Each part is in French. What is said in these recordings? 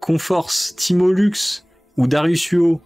qu'on force Timo Lux ou Dariusio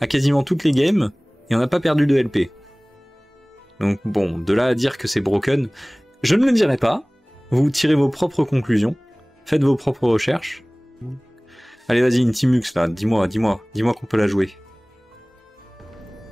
à quasiment toutes les games et on n'a pas perdu de LP. Donc bon, de là à dire que c'est broken, je ne le dirai pas. Vous tirez vos propres conclusions, faites vos propres recherches. Allez, vas-y, une Timux là, dis-moi, dis-moi, dis-moi qu'on peut la jouer.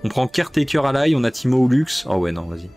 On prend Caretaker à l'ail, on a Timo Lux. Oh ouais, non, vas-y.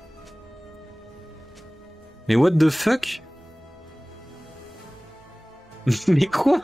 Mais what the fuck? Mais quoi?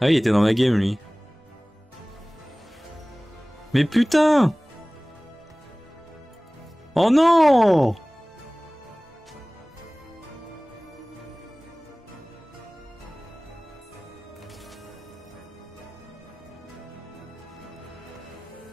Ah il était dans la game, lui. Mais putain Oh non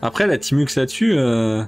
Après, la Timux là-dessus... Euh...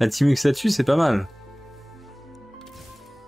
La Timux là-dessus, c'est pas mal.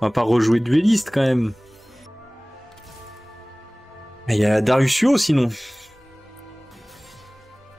On va pas rejouer dueliste quand même. Il y a Darusio sinon.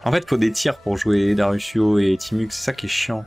En fait, faut des tirs pour jouer Darusio et Timux, c'est ça qui est chiant.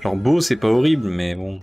Genre beau, c'est pas horrible, mais bon.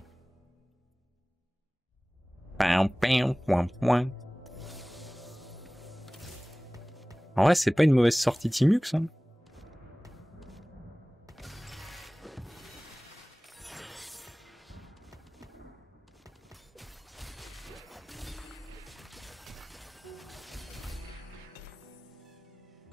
En vrai, c'est pas une mauvaise sortie Timux. Hein.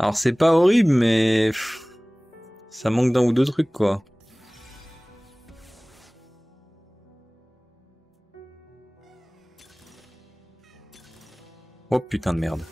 Alors c'est pas horrible, mais ça manque d'un ou deux trucs quoi. Oh putain de merde.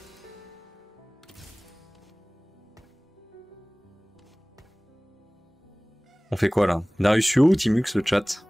On fait quoi là? Dariusio ou Timux le chat?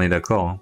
On est d'accord. Hein.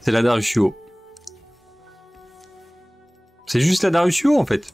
C'est la Darusio. C'est juste la Darusio en fait.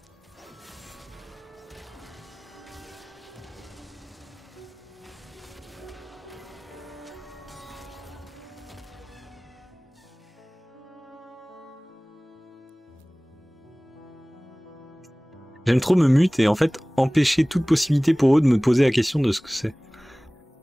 J'aime trop me mute et en fait empêcher toute possibilité pour eux de me poser la question de ce que c'est.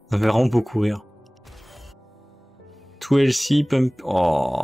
Ça fait vraiment beaucoup rire. 2LC, Pump... Oh.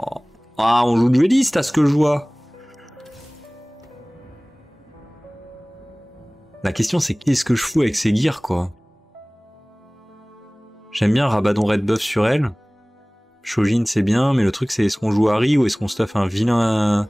Ah, on joue dueliste à ce que je vois. La question c'est qu'est-ce que je fous avec ces gears quoi? J'aime bien Rabadon Red Buff sur elle. Shojin c'est bien, mais le truc c'est est-ce qu'on joue Harry ou est-ce qu'on stuff un vilain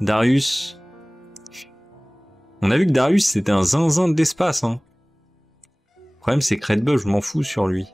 Darius? On a vu que Darius c'était un zinzin de l'espace. Hein. Le problème c'est que je m'en fous sur lui.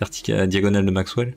Vertical diagonale de Maxwell.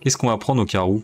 Qu'est-ce qu'on va prendre au carreau?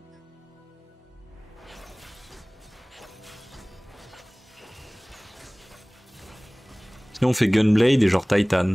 Sinon on fait Gunblade et genre Titan.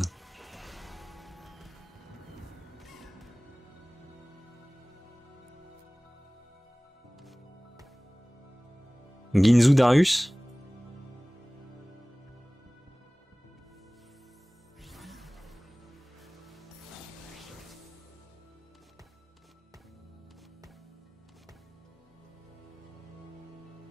Ginzu Darius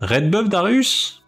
Red Buff Darius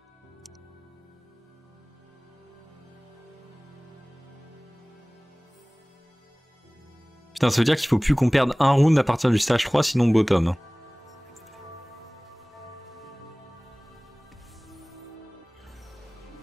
Putain, ça veut dire qu'il faut plus qu'on perde un round à partir du stage 3, sinon bottom.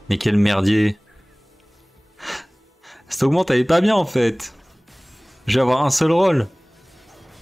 Mais quel merdier. Cette augmente, elle est pas bien en fait. Je vais avoir un seul rôle.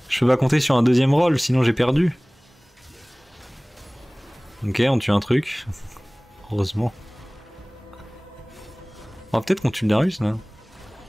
Je peux pas compter sur un deuxième rôle, sinon j'ai perdu. Ok, on tue un truc. Heureusement. Va peut-être qu'on tue le Darius là.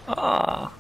Ah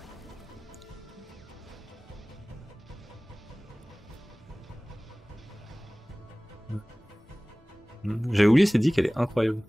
J'avais oublié c'est dit qu'elle est incroyable.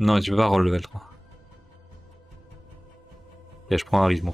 Non, tu peux pas roll level 3. Ok, je prends un bon.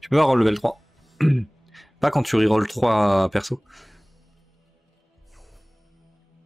Tu peux pas roll level 3. pas quand tu reroll 3 perso.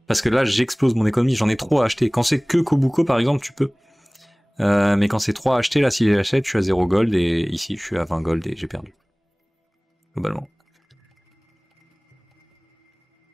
Parce que là, j'explose mon économie, j'en ai trop à acheter. Quand c'est que Kobuko, par exemple, tu peux. Euh, mais quand c'est 3 à acheter, là, si j'achète, je suis à 0 gold, et ici, je suis à 20 gold, et j'ai perdu. Globalement.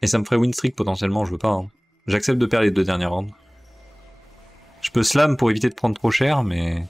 Et ça me ferait win streak potentiellement, je veux pas. Hein. J'accepte de perdre les deux dernières rounds. Je peux slam pour éviter de prendre trop cher, mais...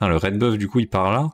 Ah, le red buff, du coup, il part là.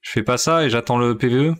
Je fais pas ça et j'attends le PVE.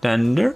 Thunder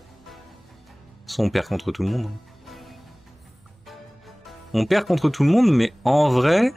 On perd contre tout le monde. Hein. On perd contre tout le monde, mais en vrai...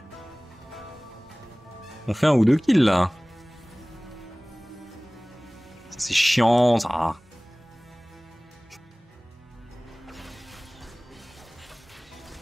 On fait un ou deux kills, là. C'est chiant, ça.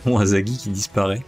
Bon, Azagi qui disparaît.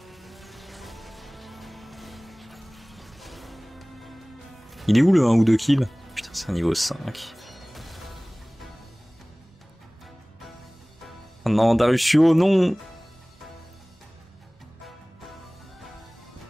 Il est où le 1 ou 2 kills? C'est un niveau 5. Oh non, Darusio, non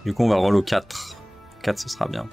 Du coup, on va roll au 4. 4, ce sera bien.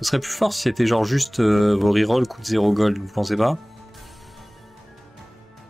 Ce serait plus fort si c'était genre juste euh, vos rerolls coûtent 0 gold, vous pensez pas?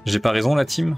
J'ai pas raison la team?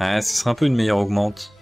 Ouais, ce serait un peu une meilleure augmente.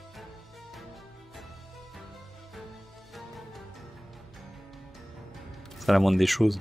Ce serait la moindre des choses.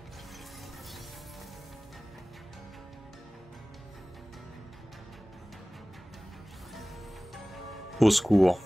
Au secours.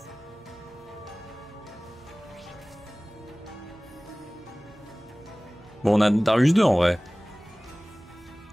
Bon, on a Darius 2 en vrai.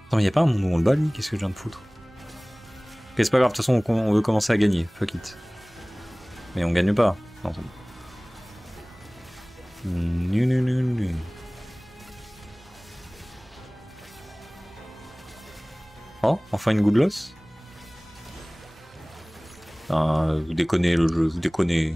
Attends, mais y'a pas un monde où on le lui? Qu'est-ce que je viens de foutre? Ok, c'est pas grave, de toute façon, on veut commencer à gagner. Fuck it. Mais on gagne pas. Oh, enfin une good loss ah, Vous déconnez le jeu, vous déconnez.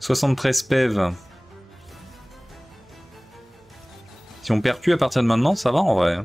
73 PEV. Si on perd plus à partir de maintenant, ça va en vrai.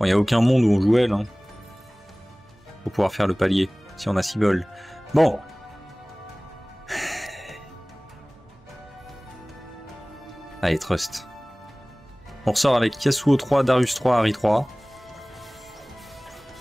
Bon, il n'y a aucun monde où on joue elle. Hein. Pour pouvoir faire le palier, si on a 6 bols. Bon. Allez, trust. On ressort avec Yasuo 3, Darius 3, Harry 3.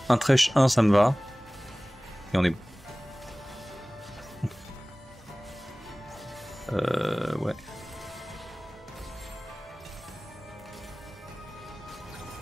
Un Trèche 1, ça me va. Et on est bon. Euh, ouais.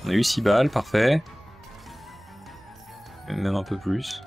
On a eu 6 balles, parfait. Même un peu plus.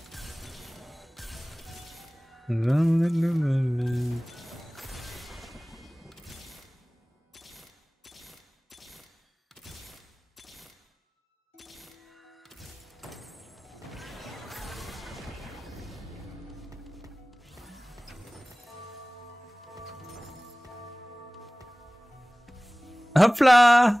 Hop là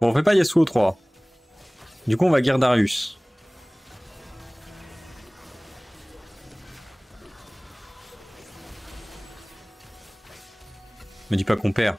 Bon, on fait pas Yasuo 3. Du coup, on va Darius. Me dis pas qu'on perd.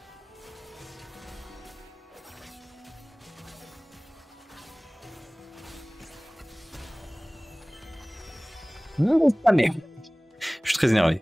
Ah merde. Je suis très énervé.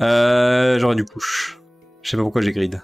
Euh, J'aurais dû push. Je sais pas pourquoi j'ai grid.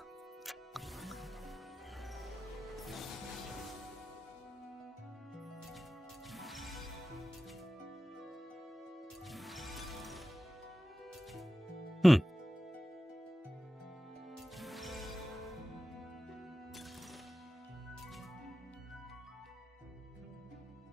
Hmm.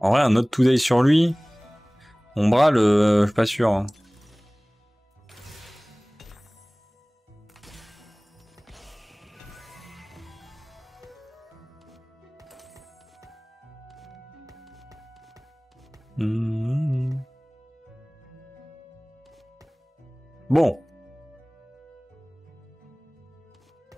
En vrai, un autre Today sur lui. Ombral, euh, je suis pas sûr. Mhm. Bon.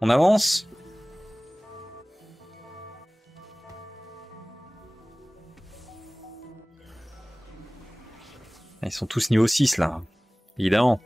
On avance Ils sont tous niveau 6 là. Évidemment.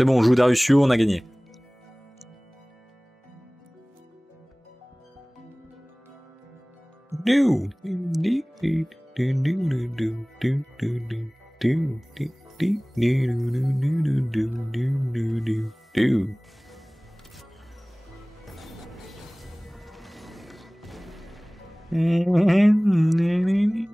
C'est bon, on joue Darusio, on a gagné.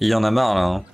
Il y en a marre là. hein.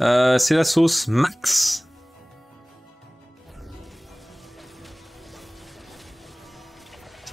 Euh, c'est la sauce Max.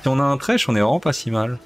Si on a un trèche, on est vraiment pas si mal.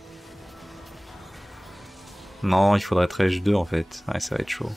Non, il faudrait trèche 2 en fait. Ouais, ça va être chaud.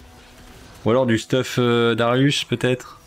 Ou alors du stuff euh, Darius peut-être.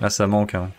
Là, ça manque. Hein.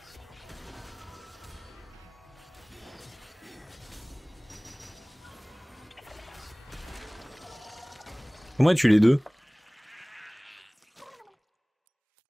Comment tu les deux?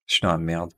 Je suis dans la merde.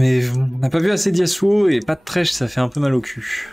Mais on n'a pas vu assez d'Yasuo et pas de trèche, ça fait un peu mal au cul.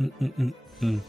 Hum, hum, hum.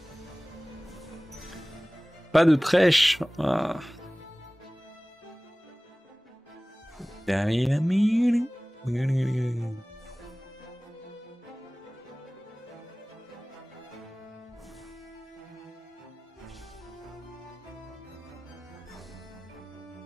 Pas de trèche. Ah.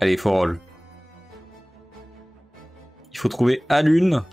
Allez, faut roll. Il faut trouver Alune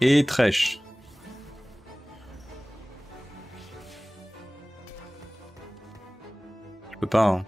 et Trèche. Je peux pas. Hein.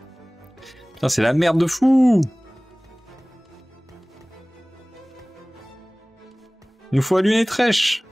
Putain, c'est la merde de fou Il nous faut Alune et Trèche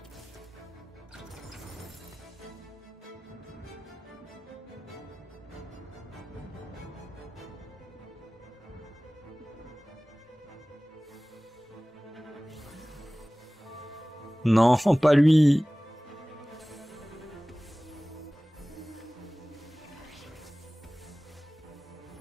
Non, pas lui.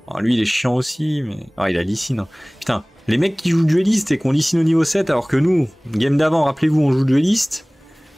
Oh, lui, il est chiant aussi, mais... Ah, il a Lysine. hein. Putain, les mecs qui jouent dueliste et qu'on Lysine au niveau 7, alors que nous, game d'avant, rappelez-vous, on joue dueliste.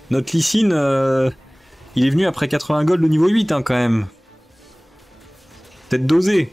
Notre Lysine, euh, il est venu après 80 gold au niveau 8, hein, quand même. Peut-être dosé.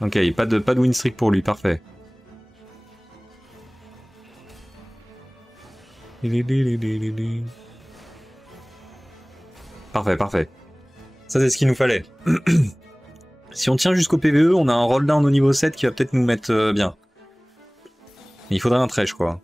Ok, pas de, pas de win streak pour lui, parfait. Parfait, parfait. Ça, c'est ce qu'il nous fallait. si on tient jusqu'au PVE, on a un roll down au niveau 7 qui va peut-être nous mettre euh, bien. Mais il faudrait un trèche, quoi.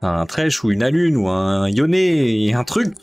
Un trèche ou une alune ou un ioné et un truc.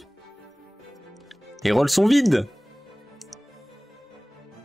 Les rolls sont vides.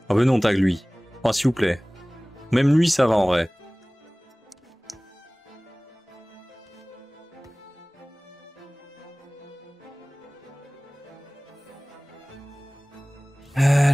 Ah ben non, tag lui. Oh, s'il vous plaît. Même lui, ça va en vrai.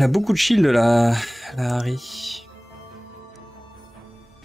Elle a beaucoup de shield, la, la Harry.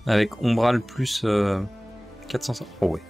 Avec Ombral plus euh, 400... Oh ouais.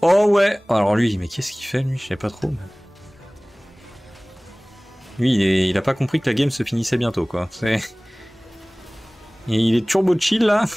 Oh ouais Alors lui, mais qu'est-ce qu'il fait lui? Je sais pas trop. Lui, il, a pas compris que la game se finissait bientôt, quoi. C'est... Il est turbo chill, là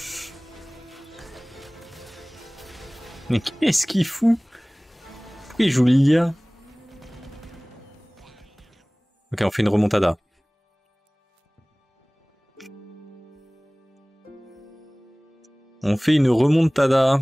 Mais qu'est-ce qu'il fout? Pourquoi il joue Lilia Ok, on fait une remontada. On fait une remontada.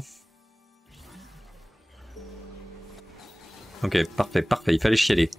Ok, parfait, parfait, il fallait chialer.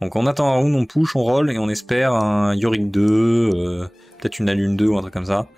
Donc on attend un round, on push, on roll et on espère un Yorick 2, euh, peut-être une Alune 2 ou un truc comme ça.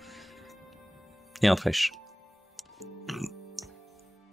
Et un Thresh.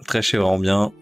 Thresh est vraiment bien.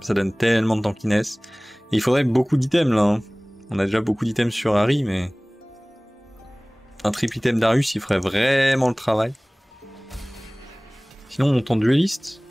Ça donne tellement de tankiness. Et il faudrait beaucoup d'items là. Hein. On a déjà beaucoup d'items sur Harry, mais... Un triple item Darius, il ferait vraiment le travail. Sinon on tente dueliste?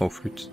Oh flûte.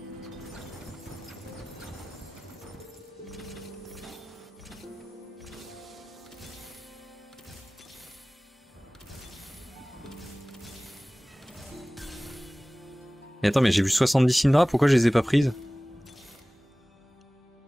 Mais attends, mais j'ai vu 70 Syndra, pourquoi je les ai pas prises?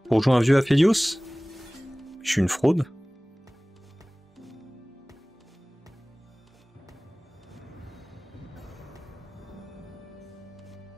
Pour jouer un vieux Aphelios? Je suis une fraude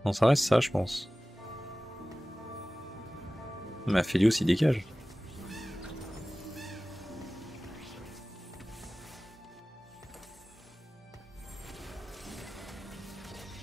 Non, ça reste ça, je pense. Mais Aphelios, il dégage.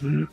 Il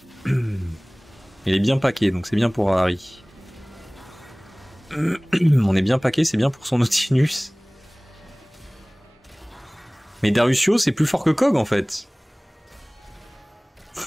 est bien paqué, donc c'est bien pour Harry. On est bien paqué, c'est bien pour son Nautilus. Mais Darusio, c'est plus fort que Kog, en fait.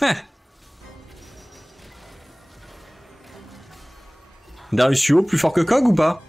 Darusio, plus fort que Kog ou pas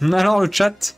Alors, le chat.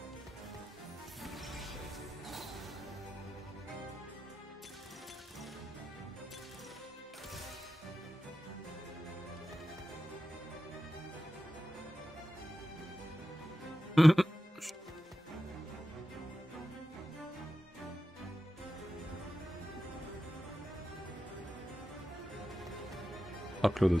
Ah, Claude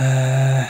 euh...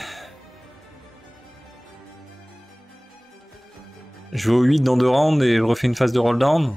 Je vais au 8 dans deux rounds et je refais une phase de roll down.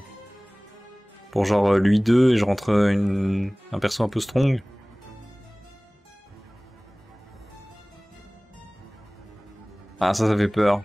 Pour genre lui 2 et je rentre une... un perso un peu strong. Ah, ça, ça fait peur.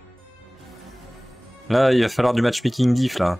Là, il va falloir du matchmaking diff, là.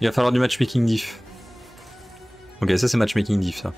Il va falloir du matchmaking diff. Ok, ça c'est matchmaking diff, ça.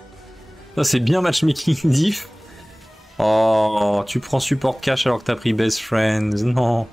Ça c'est bien matchmaking diff. Oh, tu prends support cash alors que t'as pris best friends. Non.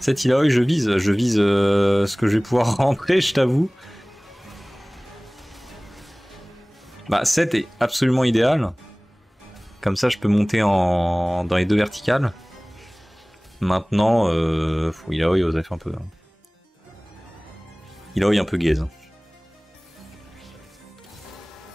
Cette île je vise. Je vise euh, ce que je vais pouvoir rentrer, je t'avoue. Bah 7 est absolument idéal. Comme ça je peux monter en... dans les deux verticales. Maintenant, euh... il a il fait un peu. Hein. Il a un peu gaze.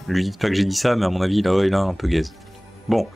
Lui dites pas que j'ai dit ça, mais à mon avis, il a il a un peu gaze. Bon.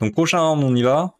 Donc prochain round, on y va.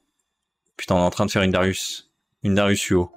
Putain, on est en train de faire une Darius. Une Darius UO.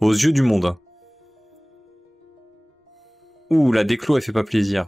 Aux yeux du monde. Ouh, la déclo, elle fait pas plaisir.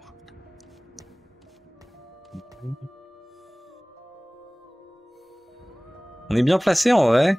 On est bien placé en vrai.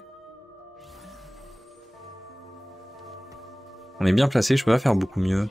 On est bien placé, je peux pas faire beaucoup mieux.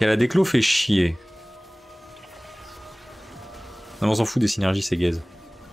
Et la déclo fait chier. Non, on s'en fout des synergies, c'est gaze.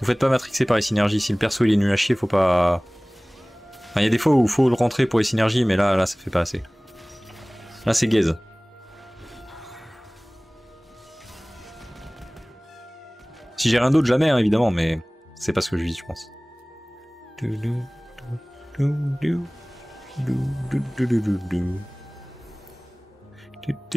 Vous faites pas matrixer par les synergies. Si le perso il est nul à chier, faut pas il y a des fois où il faut le rentrer pour les synergies, mais là, là, ça fait pas assez. Là, c'est gaze. Si j'ai rien d'autre, jamais, hein, évidemment, mais c'est pas ce que je vis, je pense.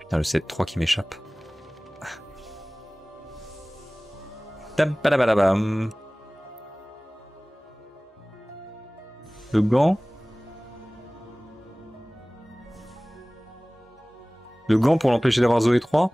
Putain, le 7-3 qui m'échappe. Le gant Le gant pour l'empêcher d'avoir Zoé 3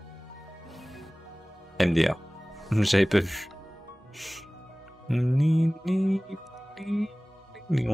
MDR. J'avais pas vu. On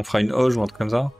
fera une hoge ou un truc comme ça.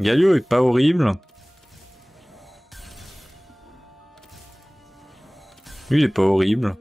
Galio est pas horrible. Lui, il est pas horrible.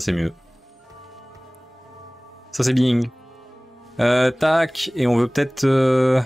C'est mieux. Ça, c'est bien. Euh, tac, et on veut peut-être... Euh,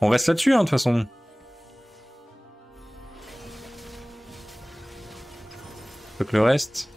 on reste là-dessus, hein, de toute façon. que le reste.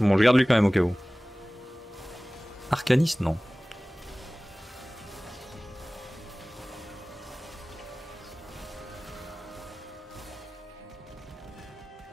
Bon, je garde lui quand même au cas où. Arcaniste, non.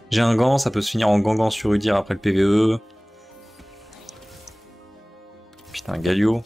J'ai un gant, ça peut se finir en gangan sur Udir après le PVE. Putain, Galio.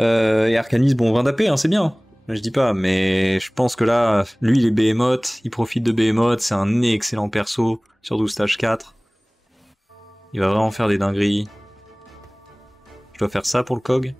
Euh, et Arcanis, bon, 20 d'AP, hein, c'est bien. Je dis pas, mais je pense que là, lui, il est Behemoth, il profite de Behemoth, c'est un excellent perso, surtout stage 4. Il va vraiment faire des dingueries. Je dois faire ça pour le COG.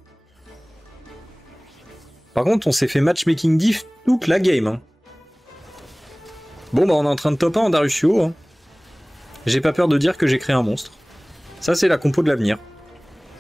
Par contre, on s'est fait matchmaking diff toute la game. Hein. Bon, bah on est en train de top 1 en Darusio. Hein. J'ai pas peur de dire que j'ai créé un monstre. Ça, c'est la compo de l'avenir.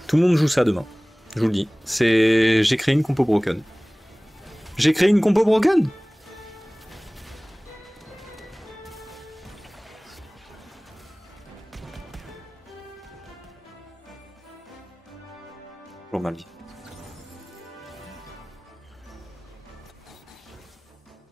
Tout le monde joue ça demain. Je vous le dis. C'est... J'ai créé une compo broken. J'ai créé une compo broken? Toujours mal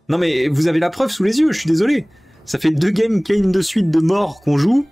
Non mais vous avez la preuve sous les yeux, je suis désolé. Ça fait deux games Kane de suite de mort qu'on joue.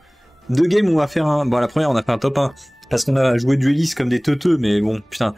Deux games où on va faire un... Bon la première on a fait un top 1. Parce qu'on a joué dueliste comme des teuteux, mais bon, putain.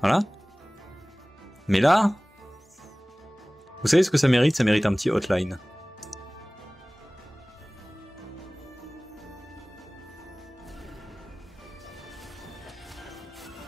Voilà. Mais là... Vous savez ce que ça mérite? Ça mérite un petit hotline.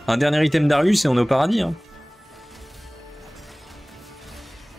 Un dernier item Darius et on est au paradis. Hein.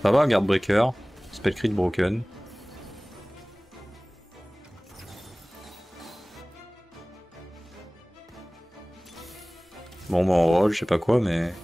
Ça va, Guard Breaker. Spellcrit Broken. Bon, bon, on roll, je sais pas quoi, mais...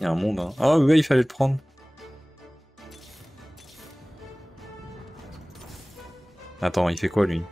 Il y a un monde, hein. Ah ouais, il fallait le prendre. Attends, il fait quoi, lui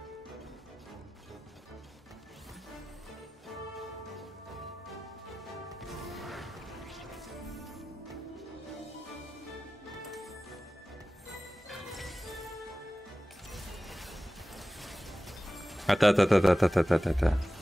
Attends, attends, attends, attends, attends, attends.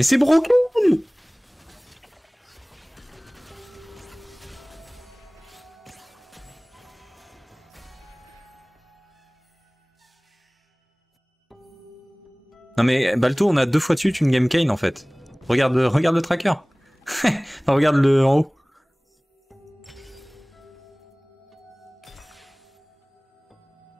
Mais c'est broken Non mais Balto, on a deux fois dessus une game cane en fait. Regarde, regarde le tracker. regarde le en haut.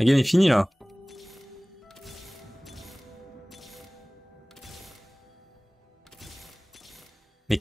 La game est finie là.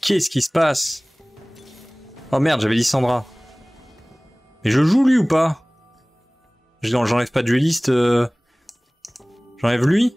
Qu'est-ce qui se passe Oh merde, j'avais dit Sandra. Mais je joue lui ou pas J'enlève pas de dueliste. Euh... J'enlève lui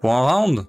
pour un round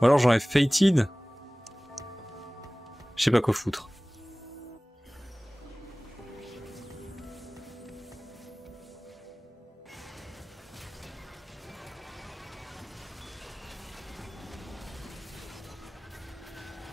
Ou alors j'aurais Fated Je sais pas quoi foutre.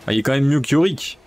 Ah, il est quand même mieux que Yorick.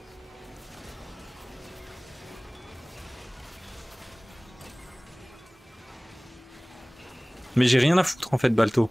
Mais j'ai rien à foutre en fait, Balto.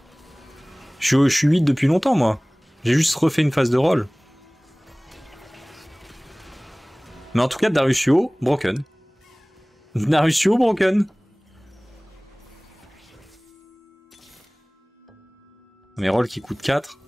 Je, suis 8 depuis longtemps, moi. J'ai juste refait une phase de rôle. Mais en tout cas, Darusio, broken. Darusio, broken. Mes rôles qui coûtent 4.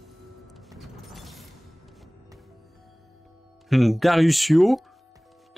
Hmm, Darusio,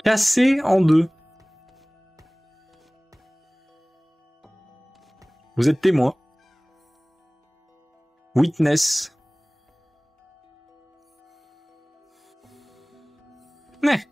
cassé en deux. Vous êtes témoin. Witness. Mais.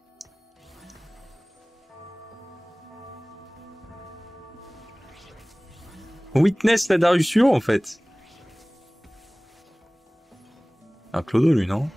Witness la Darusio en fait. Un Clodo lui, non?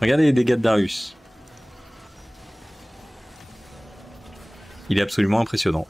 Regardez les dégâts de Darius. Il est absolument impressionnant.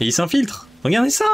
Et il s'infiltre. Regardez ça.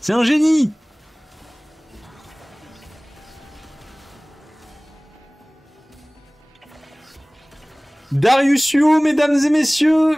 C'est un génie. Dariusio, mesdames et messieurs.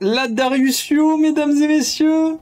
La Dariusio, mesdames et messieurs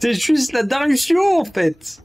C'est juste la Dariusio en fait.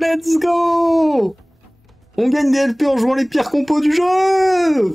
Let's go! On gagne des LP en jouant les pires compos du jeu